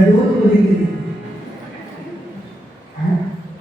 ಅದ್ಭುತ ಬದುಕಿದೆ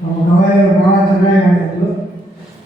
ನಮ್ಮ ಗವಾಯ ಭಾಳ ಚೆನ್ನಾಗಿ ಆಡಿದ್ರು.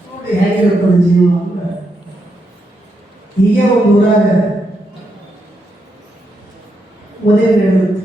ನೋಡಿ ಹೇಗಿರ್ತದೆ ಜೀವ ಅಂತ. ಹೀಗೆ ಒಂದು ಊರಾಗ ಮದುವೆ ನಡೆಯುತ್ತೆ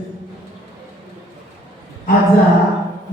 ಅಜ್ಜ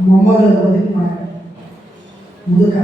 ಮೊಮ್ಮಗಳ ಮದುವೆ ಮಾಡ ಮುದುಕ.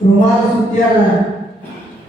ರುಮಾಲ ಸುತ್ತಿಯಾನ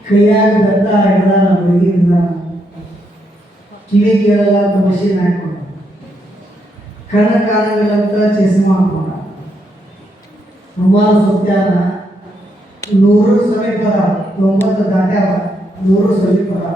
ಕೈಯಾಗ ಬೆತ್ತ ಹಿಡ್ದಾನ ಹುಡುಗಿ ಹಿಡ್ದಾನ ಕಿವಿ ಕೇಳಲ್ಲ ಅಂತ ಮಷೀನ್ ಹಾಕೊಂಡ ಕಣ್ಣ ಕಾಣಂಗಿಲ್ಲ ಅಂತ ಚಸ್ಮಾ ಹಾಕೊಂಡ ರುಮಾಲ ಸುತ್ಯಾನ ನೂರು. ತೊಂಬತ್ತು ದಾಟ್ಯಾವ ನೂರು ಸಮೀಪ ಅದಾವ.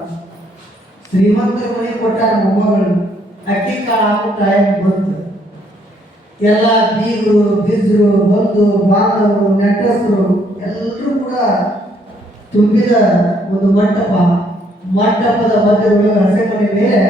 ಶ್ರೀಮಂತರ ಮನೆ ಕೊಟ್ಟಾರ ಮೊಮ್ಮಗಳು, ಅಕ್ಕಿ ಕಾಳು ಹಾಕೋ ಟೈಮ್ ಬಂತು ಎಲ್ಲ ಬೀಗರು ಬಿಜ್ರು ಬಂಧು ಬಾಂಧವರು ನೆಂಟಸ್ತರು ಎಲ್ಲರೂ ಕೂಡ ತುಂಬಿದ ಒಂದು ಮಂಟಪ ಮಂಟಪದ ಮಧ್ಯದೊಳಗೆ ಹಸೆ ಮನೆ ಮೇಲೆ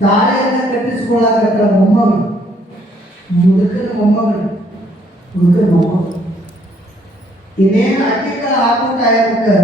ತಾಳಿಯನ್ನು ಕಟ್ಟಿಸಿಕೊಳ್ಳಾಕತ್ತ ಮೊಮ್ಮಗಳು ಮುದುಕನ ಮೊಮ್ಮಗಳು ಮುದುಕನ ಮೊಮ್ಮಗಳು ಇನ್ನೇನು ಅಕ್ಕಿ ಕಾಳು ಹಾಕೋ ಟೈಮಕ್ಕೆ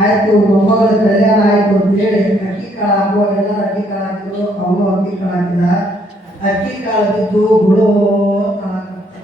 ಆಯ್ತು ಮೊಮ್ಮಗಳ ಕಲ್ಯಾಣ ಆಯ್ತು ಅಂತೇಳಿ ಅಕ್ಕಿ ಕಾಳು ಹಾಕುವಾಗ ಎಲ್ಲರೂ ಅಕ್ಕಿ ಕಾಳು ಹಾಕಿದ್ರು ಅವನು ಅಕ್ಕಿ ಕಾಳು ಹಾಕಿದ ಅಕ್ಕಿ ಕಾಳು ಬಿದ್ದು ಗುಳೋ ಅಂತ ಹಾಕತ್ತ.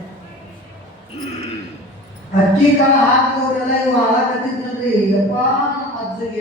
ಅಕ್ಕಿ ಕಾಳು ಹಾಕಿದವರೆಲ್ಲ ಇವ ಹಾಳಾಕತ್ತಿದ್ರಲ್ರಿ ಯಪ್ಪ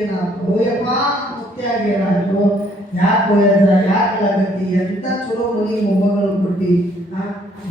ಏನಾಯ್ತು ಯಪ್ಪ ಸುತ್ತಿಯಾಗಿ ಯಾಕೆ ಹೋಯದ ಯಾಕೆ ಆಗತ್ತಿ ಎಂತ ಚಲೋ ಮನಿ ಮೊಮ್ಮಗಳು ಕೊಟ್ಟಿ?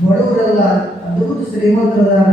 ಬಡವರಲ್ಲ, ಅದ್ಭುತ ಶ್ರೀಮಂತರದಾರ.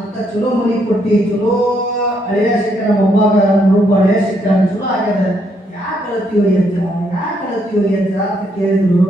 ಅಂತ ಚಲೋ ಮನಿ ಕೊಟ್ಟಿ, ಚಲೋ ಹಳೆಯ ಸಿಕ್ಕನ ಮೊಮ್ಮಗ ರೂಪ ಹಳೆಯ ಸಿಕ್ಕನ ಚಲೋ ಆಗ್ಯದ. ಯಾಕೆ ಕಳತೀವೋ ಯಜ್ಜ ಯಾಕೆ ಕಳತೀವೋ ಯಜ್ಜ ಅಂತ ಕೇಳಿದ್ರು.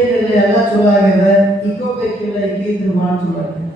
ಏನಿಲ್ಲ ಎಲ್ಲ ಚಲೋ ಆಗ್ಯದ. ಇಕ್ಕೋಬೇಕಿಲ್ಲ ಬೇಕಿಲ್ಲ ಈಗ ಇದ್ರು ಭಾಳ ಚಲೋ ಆಗ್ತದೆ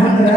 ಅಂದ್ರ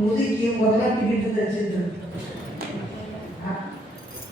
ಮುದುಕಿ ಮೊದಲ ಟಿಕೆಟ್ ಧರಿಸಿದ್ರು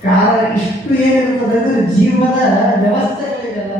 ಕಾರಣ ಇಷ್ಟು ಏನಿರ್ತದೆ ಅಂದ್ರೆ ಜೀವದ ವ್ಯವಸ್ಥೆಗಳಿವೆಲ್ಲ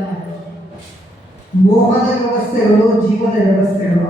ಮೋಹದ ವ್ಯವಸ್ಥೆಗಳು, ಜೀವದ ವ್ಯವಸ್ಥೆಗಳು.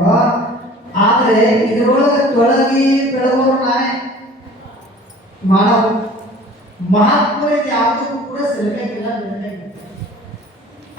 ಆದರೆ ಇದರೊಳಗೆ ತೊಳಗಿ ಬೆಳಗೋರು ನಾನೇ ಮಾನವ. ಮಹಾತ್ಮರಿಗೆ ಯಾವುದಕ್ಕೂ ಕೂಡ ಸಿಗಬೇಕಿಲ್ಲ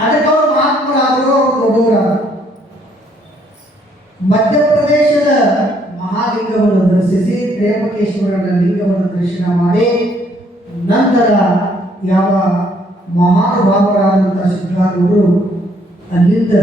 ಅದಕ್ಕೆ ಅವರು ಮಹಾತ್ಮರಾದರು, ಅವರು ದೊಡ್ಡವರಾದರು. ಮಧ್ಯಪ್ರದೇಶದ ಮಹಾಲಿಂಗವನ್ನು ದರ್ಶಿಸಿ ತ್ರೇಮಕೇಶ್ವರನ ಲಿಂಗವನ್ನು ದರ್ಶನ ಮಾಡಿ ನಂತರ ಯಾವ ಮಹಾನುಭಾವರಾದಂಥ ಸಿದ್ಧಾರೂಢರು ಅಲ್ಲಿಂದ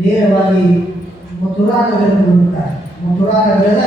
ನೇರವಾಗಿ ಮಥುರಾ ನಗರಕ್ಕೆ ಬರುತ್ತಾರೆ. ಮಥುರಾ ನಗರದ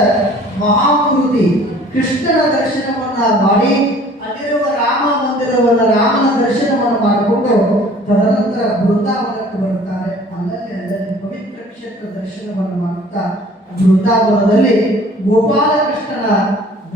ಮಹಾಮೂರ್ತಿ ಕೃಷ್ಣನ ದರ್ಶನವನ್ನು ಮಾಡಿ ಅಲ್ಲಿರುವ ರಾಮ ಮಂದಿರವನ್ನು ರಾಮನ ದರ್ಶನವನ್ನು ಮಾಡಿಕೊಂಡು ತದನಂತರ ಬೃಂದಾವನಕ್ಕೆ ಬರುತ್ತಾರೆ. ಅಲ್ಲಲ್ಲಿ ಅಲ್ಲಲ್ಲಿ ಪವಿತ್ರ ಕ್ಷೇತ್ರ ದರ್ಶನವನ್ನು ಮಾಡುತ್ತಾ ಬೃಂದಾವನದಲ್ಲಿ ಗೋಪಾಲಕೃಷ್ಣನ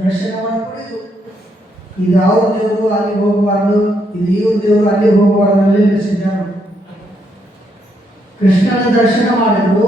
ದರ್ಶನವನ್ನು ಪಡೆದು. ಇದು ದೇವರು ಅಲ್ಲಿ ಹೋಗಬಾರ್ದು? ಇದು ದೇವರು ಅಲ್ಲಿ ಹೋಗಬಾರ್ದು ಅಲ್ಲಿ ಕೃಷ್ಣನ ದರ್ಶನ ಮಾಡಿದ್ರು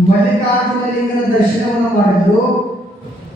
ಮಲ್ಲಿಕಾರ್ಜುನಲಿಂಗನ ದರ್ಶನವನ್ನು ಮಾಡಿದ್ರು.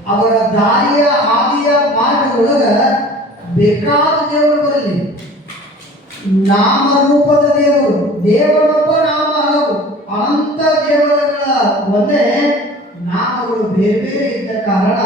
ಅವರ ದಾರಿಯ ಹಾದಿಯ ಮಾರ್ಗದೊಳಗ ಬೇಕಾದ ದೇವರು ಬರಲಿ. ನಾಮರೂಪದ ದೇವರು, ದೇವರೊಬ್ಬ ಒಂದೇ ನಾಮಗಳು ಬೇರೆ ಬೇರೆ ಇದ್ದ ಕಾರಣ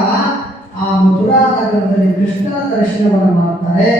ಆ ಮಥುರಾ ನಗರದಲ್ಲಿ ಕೃಷ್ಣನ ದರ್ಶನವನ್ನು ಮಾಡ್ತಾರೆ.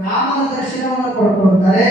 ರಾಮನ ದರ್ಶನವನ್ನು ಪಡ್ಕೊಳ್ತಾರೆ.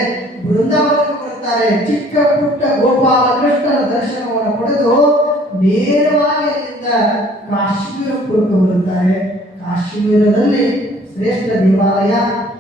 ಬೃಂದಾವನಕ್ಕೆ ಬರ್ತಾರೆ ಚಿಕ್ಕ ಪುಟ್ಟ ಗೋಪಾಲ ಕೃಷ್ಣನ ದರ್ಶನವನ್ನು ಪಡೆದು ನೇರವಾಗಿ ಅಲ್ಲಿಂದ ಕಾಶ್ಮೀರಕ್ಕೆ ಬರುತ್ತಾರೆ. ಕಾಶ್ಮೀರದಲ್ಲಿ ಶ್ರೇಷ್ಠ ದೇವಾಲಯ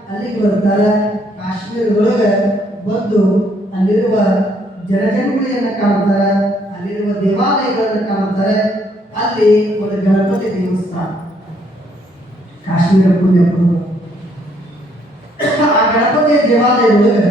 ಅಲ್ಲಿಗೆ ಬರ್ತಾರೆ ಕಾಶ್ಮೀರದೊಳಗೆ ಬಂದು ಅಲ್ಲಿರುವ ಜನಜಂಗುಳಿಯನ್ನು ಕಾಣ್ತಾರೆ? ಅಲ್ಲಿರುವ ದೇವಾಲಯಗಳನ್ನು ಕಾಣುತ್ತಾರೆ. ಅಲ್ಲಿ ಒಂದು ಗಣಪತಿ ದೇವಸ್ಥಾನ. ಕಾಶ್ಮೀರ ಪುಣ್ಯ ಆ ಗಣಪತಿಯ ದೇವಾಲಯದೊಳಗೆ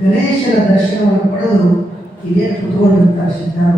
ಗಣೇಶನ ದರ್ಶನವನ್ನು ಪಡೆದು ಹಿರಿಯ ಕುತ್ಕೊಂಡಿರ್ತಾರೆ ಸಿದ್ಧಾರ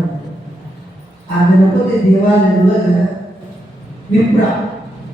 ಆ ಗಣಪತಿ ದೇವಾಲಯದೊಳಗೆ ವಿಪ್ರ,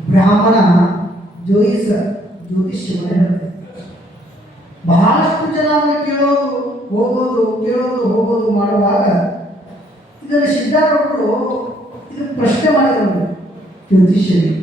ಬ್ರಾಹ್ಮಣ, ಜ್ಯೋತಿಷ ಜ್ಯೋತಿಷ್ಯವನ್ನು ಹೇಳ್ತಾರೆ ಬಹಳಷ್ಟು ಜನ ಕೇಳೋದು, ಹೋಗೋದು ಕೇಳೋದು, ಹೋಗೋದು ಮಾಡುವಾಗ ಇದನ್ನು ಸಿದ್ಧಾರೂಢರು ಇದು ಪ್ರಶ್ನೆ ಮಾಡಿದ್ರು. ಜ್ಯೋತಿಷ್ಯರು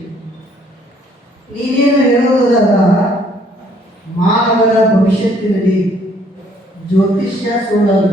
ನೀನೇನು ಹೇಳೋದಾದ ಮಾನವರ ಭವಿಷ್ಯತ್ತಿನಲ್ಲಿ ಜ್ಯೋತಿಷ್ಯ ಸುಳ್ಳಲ್ಲ,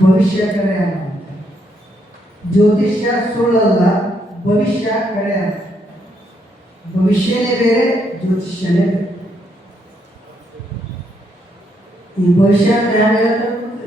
ಭವಿಷ್ಯ ಕರೆ ಜ್ಯೋತಿಷ್ಯ ಸುಳ್ಳಲ್ಲ, ಭವಿಷ್ಯ ಕರೆ ಭವಿಷ್ಯನೇ ಬೇರೆ, ಜ್ಯೋತಿಷ್ಯನೇ ಈ ಭವಿಷ್ಯ ಹೆಂಗ್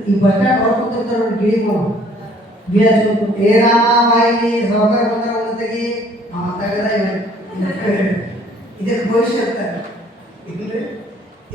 ಈ ಬಟ್ಟೆ ಸ್ಟ್ಯಾಂಡ್ ಹೊರಕೊಂತಿರ್ತಾರೆ ನೋಡಿ ಗಿಳಿ ಏ ರಾಮ ಬಾಯಿಲಿ ಸಾವುಕಾರ ಬಂದಾರ ಒಂದು ತೆಗಿ. ಅವ ತೆಗದ ಇದಕ್ಕೆ ಭವಿಷ್ಯ ಅಂತಾರೆ. ಇದ್ರೆ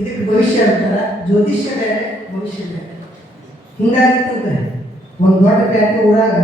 ಇದಕ್ಕೆ ಭವಿಷ್ಯ ಅಂತಾರ. ಜ್ಯೋತಿಷ್ಯ ಬೇರೆ, ಭವಿಷ್ಯ ಬೇರೆ. ಹಿಂಗಾಗಿತ್ತು ಒಂದು ದೊಡ್ಡ ಫ್ಯಾಕ್ಟ್ರಿ ಊರಾಗ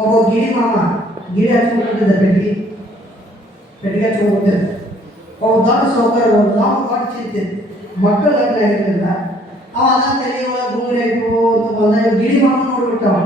ಒಬ್ಬ ಗಿಳಿ ಮಾಮ, ಗಿಳಿ ಹಚ್ಕೊಂಡಿದ್ದ ಪೆಟ್ಟಿಗೆ ಪೆಟ್ಟಿಗೆ ಹಚ್ಕೊಂಡಿದ್ದ ಒಬ್ಬ ದೊಡ್ಡ ಸೌಕರ್ಯ, ಒಂದು ನಾವು ದೊಡ್ಡ ಚಿಂತೆ. ಮಕ್ಕಳು ಲಗ್ನ ಆಗಿರಲಿಲ್ಲ. ಅವ ಅದ ತಲೆ ಒಳಗೆ ಗುಂಗುರಿ ಇಟ್ಟು ಬಂದ ಗಿಳಿ ಮಾಮ ನೋಡ್ಬಿಟ್ಟವ.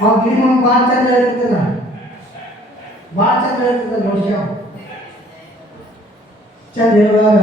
ಗಿಳಿ ಮಾಮ ಭಾಳ ಚಂದ ಹೇಳ್ತಿದ್ದಾನ ಭಾಳ ಚಂದ ಹೇಳ್ತಿದ್ದ ಬಹುಶಃ ಅವ. ಚಂದ ಹೇಳುವಾಗ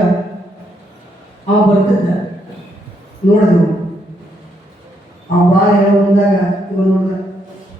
ಅವ ಬರ್ತಿದ್ದ ನೋಡಿದ್ರು ಆ ಭಾಳ ಹೇಳೋ ಬಂದಾಗ ಇವ ನೋಡಿದ.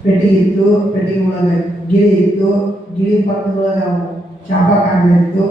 ಪೆಟ್ಟಿಗೆ ಇತ್ತು, ಪೆಟ್ಟಿಗೆ ಒಳಗೆ ಗಿಳಿ ಇತ್ತು, ಗಿಳಿ ಪಕ್ಕದೊಳಗೆ ಅವು ಚಾಪಾ ಕಾಂಡ ಇತ್ತು.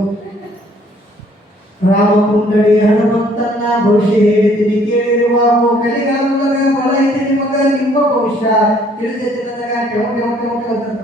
ರಾಮ ಕುಂಡಳಿ ಹನುಮಂತನ್ನ ಭವಿಷ್ಯ ಹೇಳಿದ್ದೀನಿ ಕೇಳಿರುವ ಕಲಿಗಾಲದೊಳಗ ಬಳ ಇದ್ದೀನಿ ನಿಮಗ ನಿಮ್ಮ ಭವಿಷ್ಯ ತಿಳಿದೈತಿ ನನಗ. ಕೆವ ಕೆವ ಕೆವ ಅಂತ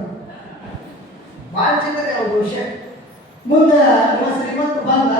ಭಾಳ ಚಿಂತನೆ ಅವ್ರ ಭವಿಷ್ಯ. ಮುಂದೆ ನಮ್ಮ ಶ್ರೀಮಂತ ಬಂದ,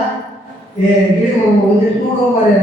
ಏ, ಗಿಳಿ ಒಂದಿಷ್ಟು ನೋಡು ಮರೆ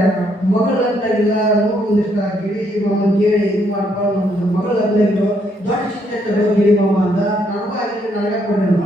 ಮಗಳ ಲಗ್ನಾಗಿಲ್ಲ ನೋಡು ಒಂದಿಷ್ಟು ಗಿಳಿ ಮಮ್ಮನ ಕೇಳಿ ಇದು ಮಾಡ್ಕೊಂಡು ನಮ್ಮ ಮಗಳ ಲಗ್ನಾಗಿಲ್ಲ ದೊಡ್ಡ ಶಿಕ್ಷೆ ತರೋ ಗಿಳಿ ಮಮ್ಮ ಅಂದ. ನನಗೂ ಆಗಿಲ್ಲ ನನಗ ಕೊಡಲಿಲ್ಲ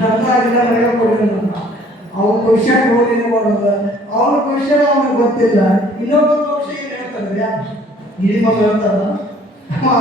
ನನಗೂ ಆಗಿಲ್ಲ ನನಗ ಅವನ ಕ್ವಶನ್ ಓದಿನ ಮಾಡೋದ ಅವನ ಕ್ವಶನ್ ಅವನಿಗೆ ಗೊತ್ತಿಲ್ಲ. ಇನ್ನೊಬ್ಬ ಕ್ವಶನ್ ಏನು ಹೇಳ್ತಾರೆ ಇಲ್ಲಿ ಮಮ್ಮ ಹೇಳ್ತಾರ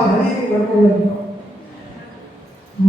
ನನಗೆ ಬರ್ಕೊಂಡು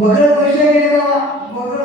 ಮಗಳ ಕ್ವಶನ್ ಏನ ಮಗಳ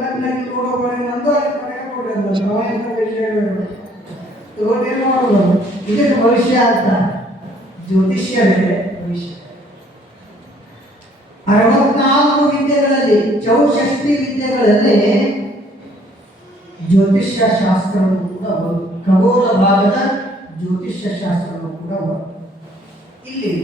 ನಗ್ ನಗ್ ನೋಡೋಬಾರಿ ನಂದು ಅಲ್ಲಿ ಮನೆಗೆ ಕೊಡ್ರಿ ಅಂದ. ನಾವೇನು ವಿಷಯ ಹೇಳ್ಬೇಕು? ಏನು ಮಾಡೋದು? ಇದಕ್ಕೆ ಭವಿಷ್ಯ ಅಂತ. ಜ್ಯೋತಿಷ್ಯ ಬೇರೆ ಭವಿಷ್ಯ ಅರವತ್ನಾಲ್ಕು ವಿದ್ಯೆಗಳಲ್ಲಿ ಚೌಷಷ್ಟಿ ವಿದ್ಯೆಗಳಲ್ಲಿ ಜ್ಯೋತಿಷ್ಯ ಶಾಸ್ತ್ರವು ಕೂಡ ಒಂದು ಖಗೋಳ ಭಾಗದ ಜ್ಯೋತಿಷ್ಯ ಶಾಸ್ತ್ರವು ಕೂಡ ಇಲ್ಲಿ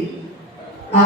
ಆ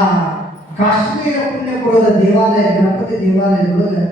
ಕಾಶ್ಮೀರ ಪುಣ್ಯಪುರದ ದೇವಾಲಯ, ಗಣಪತಿ ದೇವಾಲಯದೊಳಗೆ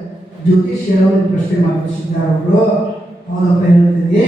ಜ್ಯೋತಿಷ್ಯರವರು ಪ್ರಶ್ನೆ ಮಾಡಿಸಿದ್ದಾರೆ ಅವರು. ಅವರ ಹೇಳ್ತಿದೆ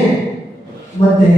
ಮತ್ತೆ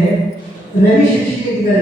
ರವಿ ಶಶಿಗಳಿಗೆ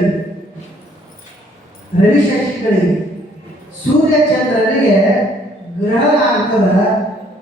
ರವಿ ಶಶಿಗಳಿಗೆ ಸೂರ್ಯ ಚಂದ್ರನಿಗೆ ಗ್ರಹಣ ಆಗ್ತದ,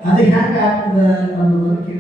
ಅದು ಹೆಂಗೆ ಆಗ್ತದ ಅನ್ನೋದನ್ನು ಕೇಳಿದ್ರು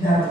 ಸಿದ್ಧಾರ್ಥ.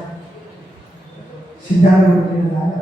ಸಿದ್ಧಾರ್ಥ ಕೇಳಿದಾಗ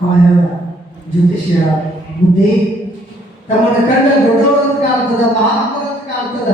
ಅವ ಜ್ಯೋತಿಷ್ಯ ಬುದ್ಧಿ ತಮ್ಮನ್ನು ಕಂಡ ದೊಡ್ಡವರಂತ ಕಾಣ್ತದ, ಮಹಾತ್ಮರಂತ ಕಾಣ್ತದ,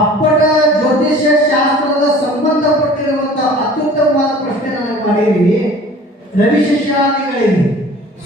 ಅಪ್ಪಟ ಜ್ಯೋತಿಷ್ಯ ಶಾಸ್ತ್ರದ ಸಂಬಂಧಪಟ್ಟಿರುವಂತ ಅತ್ಯುತ್ತಮವಾದ ಪ್ರಶ್ನೆ ನನಗೆ ಮಾಡಿರಿ ರವಿಶಿಷ್ಯಾದಿಗಳಿಗೆ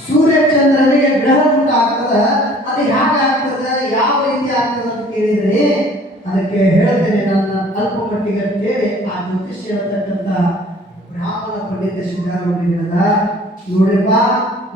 ಸೂರ್ಯ ಚಂದ್ರನಿಗೆ ಗ್ರಹ ಉಂಟಾಗ್ತದ ಅದು ಹೇಗಾಗ್ತದ, ಯಾವ ರೀತಿ ಆಗ್ತದ ಅಂತ ಕೇಳಿದ್ರೆ ಅದಕ್ಕೆ ಹೇಳ್ತೇನೆ ನನ್ನ ಅಲ್ಪ ಮಟ್ಟಿಗೆ ಅಂತ ಹೇಳಿ ಆ ಜ್ಯೋತಿಷ್ಯ ಹೇಳ್ತಕ್ಕಂಥ ಬ್ರಾಹ್ಮಣ ಪಂಡಿತ ಶ್ರೀರಾಮರು ಹೇಳಿದ ನೋಡ್ರಿಪ್ಪ,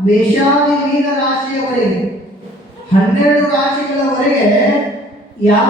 ಮೇಷಾದಿ ಮೀನ ರಾಶಿಯವರೆಗೆ, ಹನ್ನೆರಡು ರಾಶಿಗಳವರೆಗೆ ಯಾವ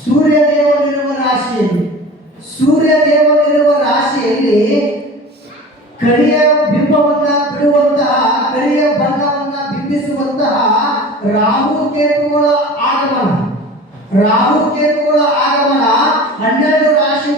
ಸೂರ್ಯ ದೇವನಿರುವ ರಾಶಿಯಲ್ಲಿ ಸೂರ್ಯ ದೇವನಿರುವ ರಾಶಿಯಲ್ಲಿ ಕರಿಯ ಬಿಂಬವನ್ನ ಬಿಡುವಂತಹ, ಕರಿಯ ಬಣ್ಣವನ್ನ ಬಿಂಬಿಸುವಂತಹ ರಾಹು ಕೇತುಗಳ ರಾಹು ಆಗಮನ ಹನ್ನೆರಡು ರಾಶಿ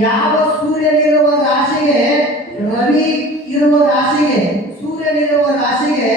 ಯಾವ ಸೂರ್ಯನಿರುವ ರಾಶಿಗೆ, ರವಿ ಇರುವ ರಾಶಿಗೆ, ಸೂರ್ಯನಿರುವ ರಾಶಿಗೆ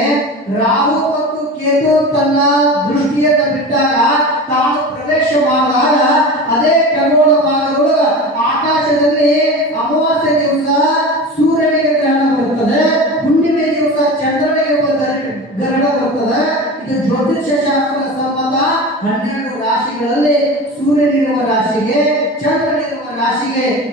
ರಾಹು ಮತ್ತು ಕೇತು ತನ್ನ ದೃಷ್ಟಿಯನ್ನು ಬಿಟ್ಟಾಗ ತಾನು ಪ್ರವೇಶ ಮಾಡಿದಾಗ ಅದೇ ಖಗೋಳ ಭಾಗದೊಳಗ ಆಕಾಶದಲ್ಲಿ ಅಮಾವಾಸ್ಯೆ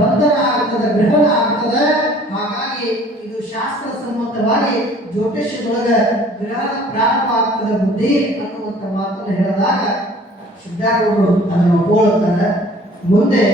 ಬಂಧನ ಆಗ್ತದೆ ಗ್ರಹಣ ಆಗ್ತದೆ. ಹಾಗಾಗಿ ಇದು ಶಾಸ್ತ್ರ ಸಂಬಂಧವಾಗಿ ಜ್ಯೋತಿಷ್ಯದೊಳಗ ಗ್ರಹಣ ಪ್ರಾರಂಭ ಆಗ್ತದೆ ಬುದ್ಧಿ ಅನ್ನುವಂಥ ಮಾತನ್ನು ಹೇಳಿದಾಗ ಸಿದ್ಧಾರೂಢರು ಅದನ್ನು ಒಪ್ಪಿಕೊಳ್ಳುತ್ತಾರೆ ಮುಂದೆ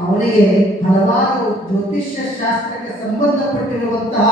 ಅವನಿಗೆ ಹಲವಾರು ಜ್ಯೋತಿಷ್ಯ ಶಾಸ್ತ್ರಕ್ಕೆ ಸಂಬಂಧಪಟ್ಟಿರುವಂತಹ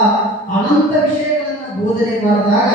ಅನಂತ ವಿಷಯಗಳನ್ನು ಬೋಧನೆ ಮಾಡಿದಾಗ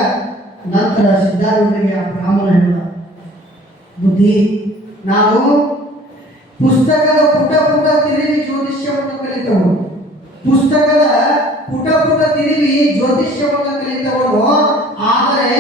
ನಂತರ ಸಿದ್ಧಾರೂಢರಿಗೆ ಆ ಬ್ರಾಹ್ಮಣ ಹೇಳಿದ ಬುದ್ಧಿ ನಾವು ಪುಸ್ತಕದ ಪುಟ ಪುಟ ಕಲಿತವರು ಪುಸ್ತಕದ ಪುಟ ಪುಟ ತಿರುವಿ ಜ್ಯೋತಿಷ್ಯವನ್ನು ಕಲಿತವರು ಆದರೆ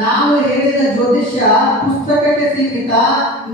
ನಾನು ಹೇಳಿದ ಜ್ಯೋತಿಷ್ಯ ಪುಸ್ತಕಕ್ಕೆ ಸೀಮಿತ.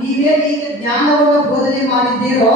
ನೀವೇನು ಈಗ ಜ್ಞಾನವನ್ನು ಬೋಧನೆ ಮಾಡಿದ್ದೀರೋ,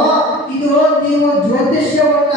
ಇದು ನೀವು ಜ್ಯೋತಿಷ್ಯವನ್ನ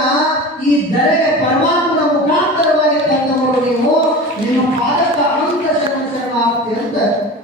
ಈ ದರೆಗೆ ಪರಮಾತ್ಮನ ಮುಖಾಂತರವಾಗಿ ತಂದವರು ನೀವು. ನಿಮ್ಮ ಪಾದಕ ಅನಂತ ಶರಣ ಶರಣಾರ್ಥಿ ಅಂತ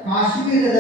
ಕಾಶ್ಮೀರದ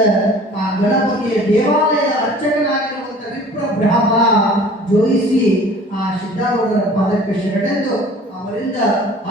ಆ ಗಣಪತಿಯ ದೇವಾಲಯದ ಅರ್ಚಕನಾಗಿರುವಂತ ವಿಪ್ರ ಬ್ರಾಹ್ಮಣ ಜೋಯಿಸಿ ಆ ಸಿದ್ಧಾರೂಢರ ಪಾದಕ್ಕೆ ಶರಣೆಂದು ಅವರಿಂದ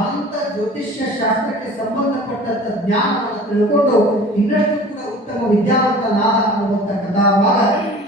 ಅನಂತ ಜ್ಯೋತಿಷ್ಯ ಶಾಸ್ತ್ರಕ್ಕೆ ಸಂಬಂಧಪಟ್ಟಂತ ಜ್ಞಾನವನ್ನು ತಿಳ್ಕೊಂಡು ಇನ್ನಷ್ಟು ಕೂಡ ಉತ್ತಮ ವಿದ್ಯಾವಂತನಾದ ಅನ್ನುವಂಥ ಕಥಾಭಾಗ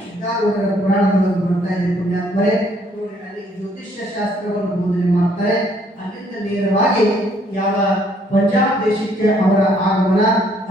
ಸಿದ್ಧಾರೂಢರ ಪುರಾಣದಲ್ಲಿ ಬರ್ತಾ ಇದೆ ಪುಣ್ಯಾತ್ಮರೇ ನೋಡಿ, ಅಲ್ಲಿ ಜ್ಯೋತಿಷ್ಯ ಶಾಸ್ತ್ರವನ್ನು ಬೋಧನೆ ಮಾಡ್ತಾರೆ. ಅಲ್ಲಿಂದ ನೇರವಾಗಿ ಯಾವ ಪಂಜಾಬ್ ದೇಶಕ್ಕೆ ಅವರ ಆಗಮನ,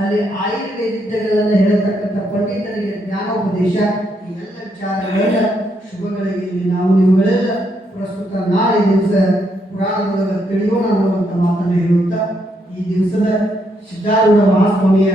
ಅಲ್ಲಿ ಆಯುರ್ವೇದಿಕಗಳನ್ನು ಹೇಳತಕ್ಕಂಥ ಪಂಡಿತರಿಗೆ ಜ್ಞಾನೋಪದೇಶ, ಈ ಎಲ್ಲ ವಿಚಾರಗಳೆಲ್ಲ ಶುಭಗಳಿಗೆ ಇಲ್ಲಿ ನಾವು ನೀವುಗಳೆಲ್ಲ ಪ್ರಸ್ತುತ ನಾಳೆ ದಿವಸ ಪುರಾಣದೊಳಗೆ ತಿಳಿಯೋಣ ಅನ್ನುವಂಥ ಮಾತನ್ನು ಹೇಳುತ್ತಾ, ಈ ದಿವಸದ ಸಿದ್ಧಾರೂಢ ಮಹಾಸ್ವಾಮಿಯ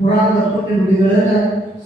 ಪುರಾಣದ ಪುಣ್ಯ ನುಡಿಗಳನ್ನು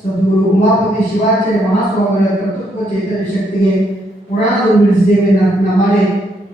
ಸದ್ಗುರು ಉಮಾಪತಿ ಶಿವಾಚಾರ್ಯ ಮಹಾಸ್ವಾಮಿಗಳ ಕರ್ತೃತ್ವ ಚೈತನ್ಯ ಶಕ್ತಿಗೆ ಪುರಾಣದ ನುಡಿ ನಮ್ಮನೆ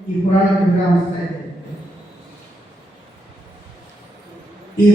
ಈ ಪುರಾಣಕ್ಕೆ ವಿರಾಮಿಸ್ತಾ ಇದ್ದೇವೆ ಈ